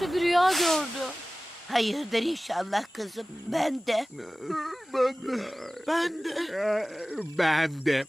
Kötü bir rüya gördüm. Hayırdır inşallah kızım. Ben de. Ben de. Ben de.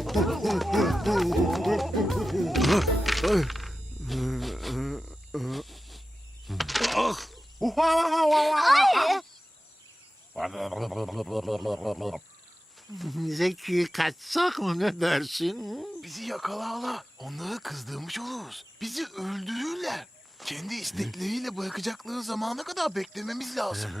Zeki kaçsak mı ne dersin? Bizi yakala hala. Onlara kızdırmış oluruz. Bizi öldürürler. Kendi istekleriyle bırakacakları zamana kadar beklememiz lazım.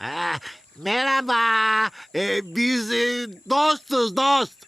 Ah, merhaba. Ee, biz e, dostuz dost.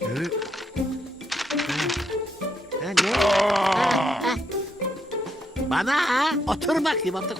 Hı? Bana ha? Otur bakayım otur.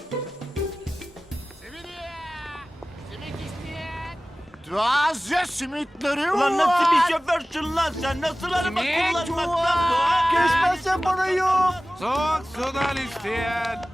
Taze simitleri Ulan nasıl bir şoförsün lan sen? Nasıl araba kullanmaktan bu? Kesmezsen parayı yok. Soğuk sudan isteyen.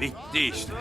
Bitti işte.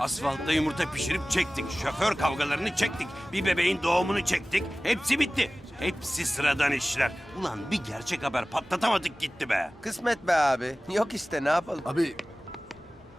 Asfaltta yumurta pişirip çektik. Şoför kavgalarını çektik. Bir bebeğin doğumunu çektik. Hepsi bitti. Hepsi sıradan işler. Ulan bir gerçek haber patlatamadık gitti be. Kısmet be abi. Yok işte ne yapalım. Abi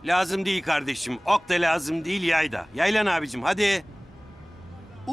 Lazım değil kardeşim. Ok da lazım değil yay da. Yaylan abicim hadi.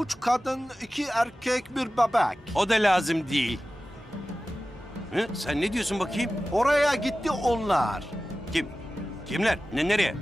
Üç kadın, iki erkek, bir bebek. O da lazım değil. Hı? Sen ne diyorsun bakayım? Oraya gitti onlar. Kim? Kimler? Ne nereye?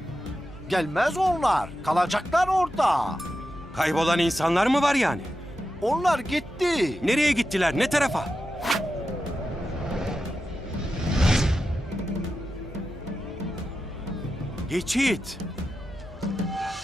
Gelmez onlar. Kalacaklar orada. Kaybolan insanlar mı var yani? Onlar gitti. Nereye gittiler? Ne tarafa? Geçit.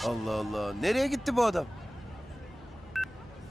Allah Allah. Nereye gitti bu adam?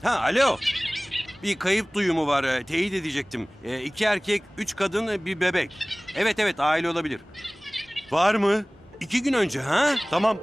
Ha alo. Bir kayıp duyumu var. e, Teyit edecektim. E, iki erkek, üç kadın, e, bir bebek. Evet evet aile olabilir. Var mı? İki gün önce ha? Tamam.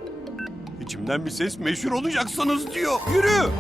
İçimden bir ses meşhur olacaksınız diyor. Yürü.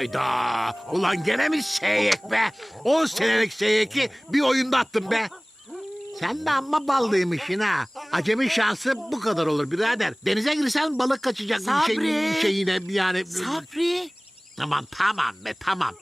Hayda. Ulan gene mi seyek be? 10 senelik seyeki bir oyunda attım be. Sen de amma ballıymışsın ha. Acemi şansı bu kadar olur birader. Denize girsen balık kaçacak bir şey, Sabri. şeyine yani. Sabri. Tamam tamam be tamam.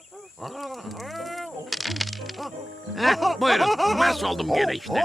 Heh, buyurun. Nasıl oldum gene işte.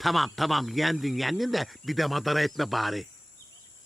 tamam tamam yendin yendin de bir de madara etme bari.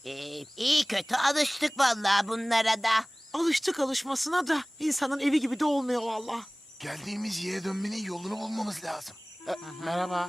Ee, iyi kötü alıştık vallahi bunlara da. Alıştık alışmasına da insanın evi gibi de olmuyor valla. geldiğimiz yere dönmenin yolunu bulmamız lazım. Merhaba.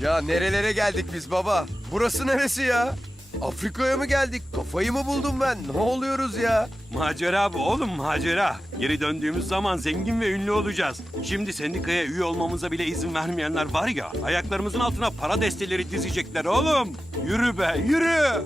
Ya nerelere geldik biz baba? Burası neresi ya? Afrika'ya mı geldik? Kafayı mı buldum ben? Ne oluyoruz ya? Macera bu oğlum macera. Geri döndüğümüz zaman zengin ve ünlü olacağız. Şimdi sendikaya üye olmamıza bile izin vermeyenler var ya... ...ayaklarımızın altına para desteleri dizecekler oğlum. Yürü be yürü.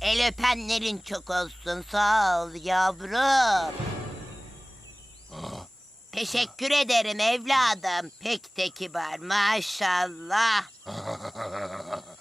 El öpenlerin çok olsun sağ ol yavrum. Teşekkür ederim evladım. Pek de kibar maşallah.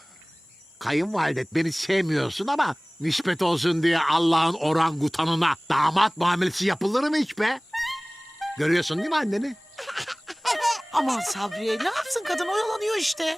Kayınvalidet beni sevmiyorsun ama nispet olsun diye Allah'ın orangutanına damat muamelesi yapılır mı hiç be? Görüyorsun değil mi anneni? Aman Sabriye ne yapsın kadın oyalanıyor işte.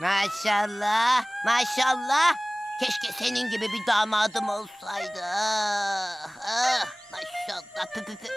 Maşallah maşallah. Keşke senin gibi bir damadım olsaydı. Ah, ah, maşallah. Pü, pü, pü, pü.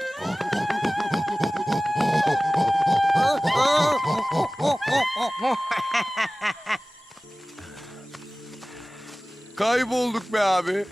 Kaybolduk be abi.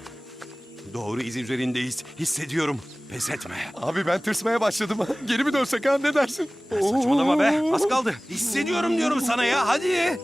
Doğru iz üzerindeyiz. Hissediyorum. Pes etme. Abi ben tırsmaya başladım. Geri mi dönsek ha ne dersin? Saçmalama be. Az kaldı. Hissediyorum diyorum sana ya. Hadi.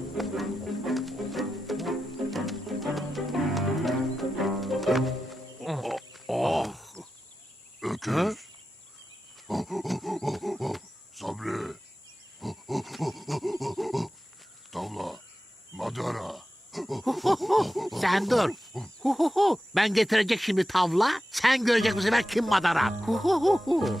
Sen dur. Hu hu hu. Ben getirecek şimdi tavla. Sen görecek bu sefer kim madara. Hu hu hu hu.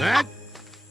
Ne?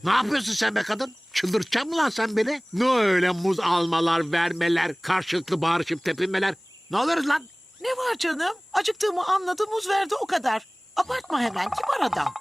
Ne yapıyorsun sen be kadın? Çıldırtacak mı lan sen beni? Ne öyle muz almalar, vermeler, karşılıklı bağırışıp tepinmeler? Ne alırız lan? Ne var canım? Acıktığımı anladı muz verdi o kadar. Abartma hemen kibar adam.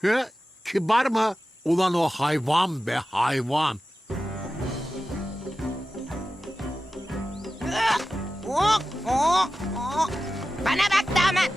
He? Kibar mı? Ulan o hayvan be hayvan. Oh, oh, oh. Bana bak damat.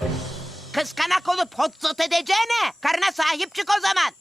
Kıskanak olup hotsot edeceğine karına sahip çık o zaman.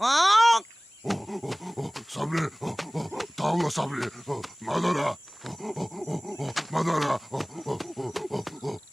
Oh. Sabri. Tavla Sabri. Madara. Madara.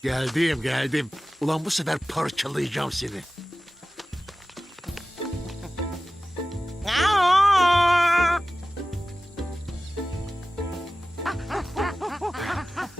Geldim geldim. Ulan bu sefer parçalayacağım seni. Aa!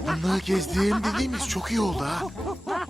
Onları gezdiğim dediğimiz çok iyi oldu ha.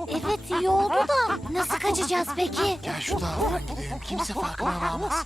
Evet iyi oldu da nasıl kaçacağız peki? Gel şu taraftan gidelim. Kimse farkına varmaz.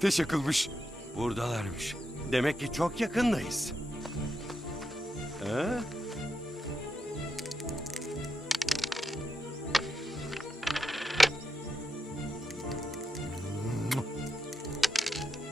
Ateş yakılmış. Buradalarmış. Demek ki çok yakındayız. Ha?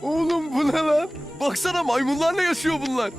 Oğlum bu ne lan? Baksana maymunlarla yaşıyor bunlar.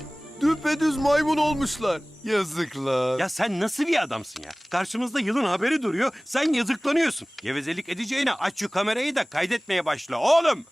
Düpedüz maymun olmuşlar. Yazıklar. Ya sen nasıl bir adamsın ya? Karşımızda yılın haberi duruyor. Sen yazıklanıyorsun. Gevezelik edeceğine aç şu kamerayı da kaydetmeye başla oğlum.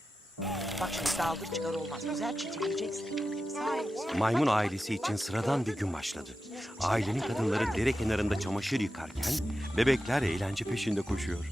Bak şimdi saldır çıkar olmaz. Güzel çiçekleyeceksin. Maymun ailesi için sıradan bir gün başladı. Ailenin kadınları dere kenarında çamaşır yıkarken bebekler eğlence peşinde koşuyor.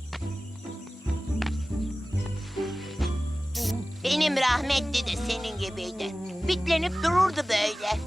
Benim rahmetli de senin gibiydi. Bitlenip dururdu böyle.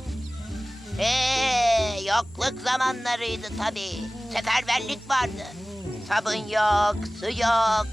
Ee, yokluk zamanlarıydı tabii. Seferberlik vardı. Sabun yok, su yok.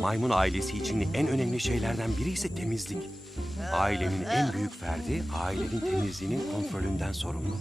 Maymun ailesi için en önemli şeylerden biri ise temizlik. Ailenin en büyük ferdi ailenin temizliğinin kontrolünden sorumlu.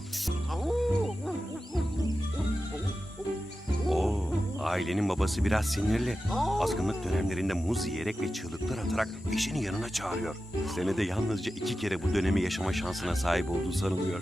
Oo, ailenin babası biraz sinirli. Azgınlık dönemlerinde muz yiyerek ve çığlıklar atarak eşini yanına çağırıyor. Senede yalnızca iki kere bu dönemi yaşama şansına sahip olduğu sanılıyor.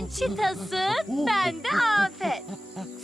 Sen çıtasın, ben de afet.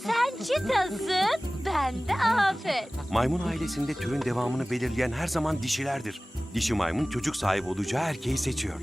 Sen çıtasın, ben de afet. Maymun ailesinde türün devamını belirleyen her zaman dişilerdir. Dişi maymun çocuk sahibi olacağı erkeği seçiyor.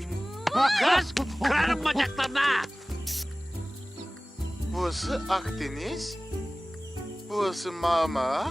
Kız kırarım bacaklarını ha. Burası Akdeniz. Burası Marmara.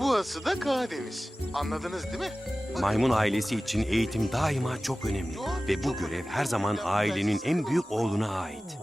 Burası da Karadeniz. Anladınız değil mi? Maymun ailesi için eğitim daima çok önemli ve bu görev her zaman ailenin en büyük oğluna ait.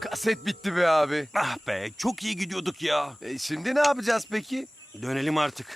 Kaset bitti be abi. Ah be çok iyi gidiyorduk ya. E, şimdi ne yapacağız peki? Dönelim artık.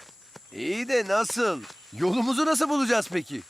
İyi de nasıl? Yolumuzu nasıl bulacağız peki?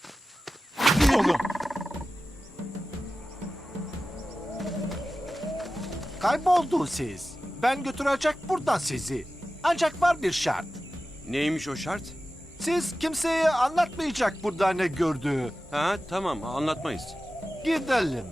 Kayboldu siz. Ben götürecek buradan sizi. Ancak var bir şart. Neymiş o şart? Siz kimseye anlatmayacak burada ne gördüğü. Ha tamam anlatmayız. Gidelim.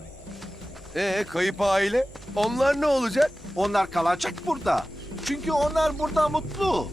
Ee kayıp aile? Onlar ne olacak? Onlar kalacak burada. Çünkü onlar burada mutlu.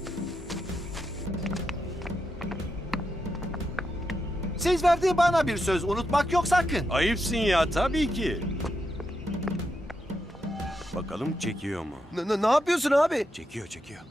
Siz verdiği bana bir söz unutmak yok sakın. Ayıpsın ya tabii ki. Bakalım çekiyor mu? N- n- ne yapıyorsun abi? Çekiyor çekiyor.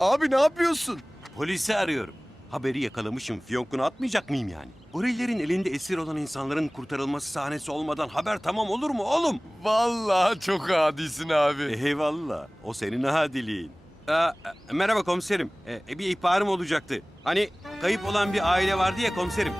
Abi ne yapıyorsun? Polisi arıyorum. Haberi yakalamışım. Fiyonkunu atmayacak mıyım yani? Gorillerin elinde esir olan insanların kurtarılması sahnesi olmadan haber tamam olur mu oğlum? Vallahi çok adisin abi. Eyvallah. O senin adiliğin. Ee, e, merhaba komiserim. Ee, bir ihbarım olacaktı. Hani kayıp olan bir aile vardı ya komiserim.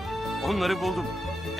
Onları buldum.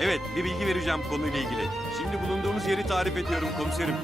Evet bir bilgi vereceğim konuyla ilgili. Şimdi bulunduğumuz yeri tarif ediyorum komiserim.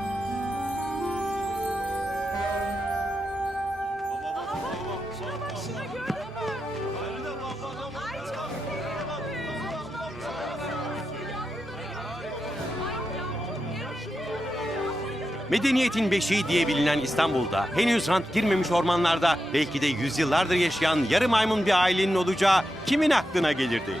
Medeniyetin beşiği diye bilinen İstanbul'da henüz rant girmemiş ormanlarda belki de yüzyıllardır yaşayan yarı maymun bir ailenin olacağı kimin aklına gelirdi?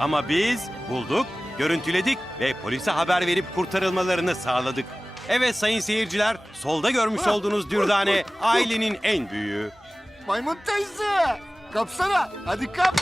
Ama biz bulduk, görüntüledik ve polise haber verip kurtarılmalarını sağladık. Evet sayın seyirciler, solda görmüş olduğunuz dürdane ailenin en büyüğü. Maymun teyze. Kapsana. Hadi kap.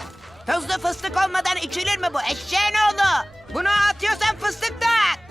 Tuzlu fıstık olmadan içilir mi bu eşeğin oğlu? Bunu atıyorsan fıstık da at.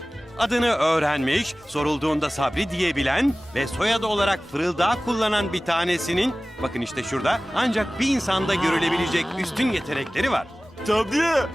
Adını öğrenmiş, sorulduğunda Sabri diyebilen ve soyadı olarak fırıldağı kullanan bir tanesinin, bakın işte şurada, ancak bir insanda görülebilecek üstün yetenekleri var. Tabii.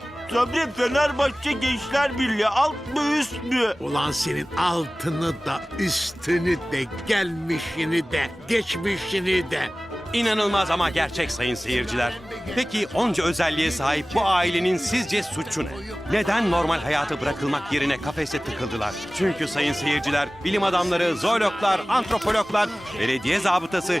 Tabii Fenerbahçe Gençler Birliği alt mı üst mü? Ulan senin altını da üstünü de gelmişini de geçmişini de. İnanılmaz ama gerçek sayın seyirciler. Peki onca özelliğe sahip bu ailenin sizce suçu ne? Neden normal hayatı bırakılmak yerine kafese tıkıldılar? Çünkü sayın seyirciler, bilim adamları, zoologlar, antropologlar, belediye zabıtası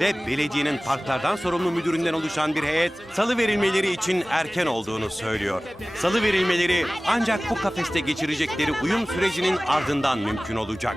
ve belediyenin parklardan sorumlu müdüründen oluşan bir heyet salı verilmeleri için erken olduğunu söylüyor. Salı verilmeleri ancak bu kafeste geçirecekleri uyum sürecinin ardından mümkün olacak.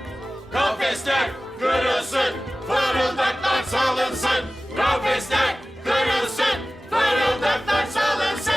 Kafesler kırılsın, fırıldaklar salınsın. Kafesler kırılsın, fırıldaklar salınsın.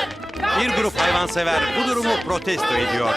Bir grup hayvansever bu durumu protesto ediyor.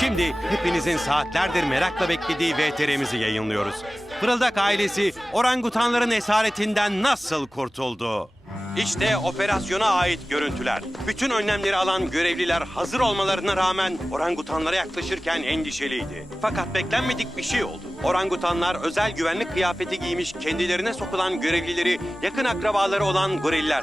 Şimdi hepinizin saatlerdir merakla beklediği VTR'mizi yayınlıyoruz. Fırıldak ailesi orangutanların esaretinden nasıl kurtuldu? İşte operasyona ait görüntüler. Bütün önlemleri alan görevliler hazır olmalarına rağmen orangutanlara yaklaşırken endişeliydi. Fakat beklenmedik bir şey oldu. Orangutanlar özel güvenlik kıyafeti giymiş kendilerine sokulan görevlileri yakın akrabaları olan goriller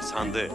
sandı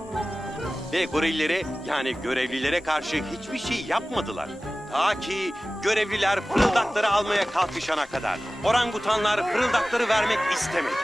ve gorillere yani görevlilere karşı hiçbir şey yapmadılar. Ta ki görevliler fırıldakları almaya kalkışana kadar. Orangutanlar fırıldakları vermek istemedi.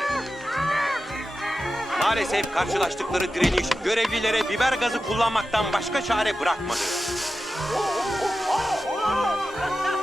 Maalesef karşılaştıkları direniş görevlilere biber gazı kullanmaktan başka çare bırakmadı.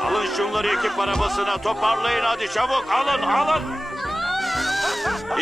Alın şunları ekip arabasına toparlayın hadi çabuk alın alın.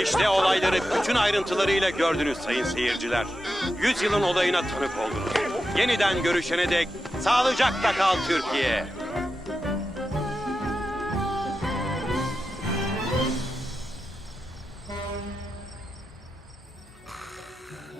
İşte olayları bütün ayrıntılarıyla gördünüz sayın seyirciler. Yüzyılın olayına tanık oldunuz. Yeniden görüşene dek sağlıcakla kal Türkiye.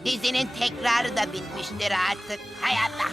Dizinin tekrarı da bitmiştir artık. Hay Allah.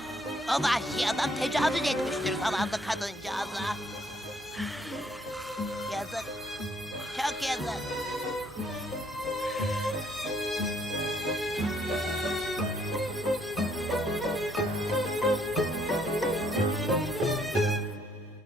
O vahşi adam tecavüz etmiştir zavallı kadıncağıza. Yazık. Çok yazık.